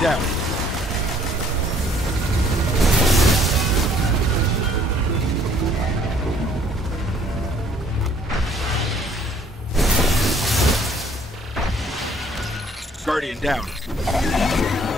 down. Guardian down.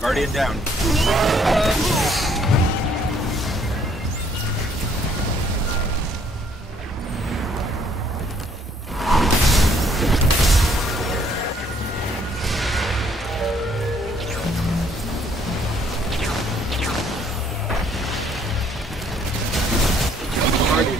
Guardian down.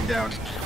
Down.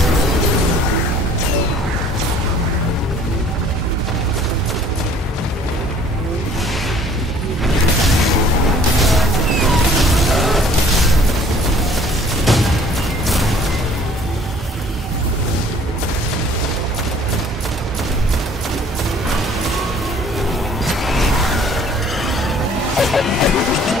Ha ha ha ha!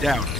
Down.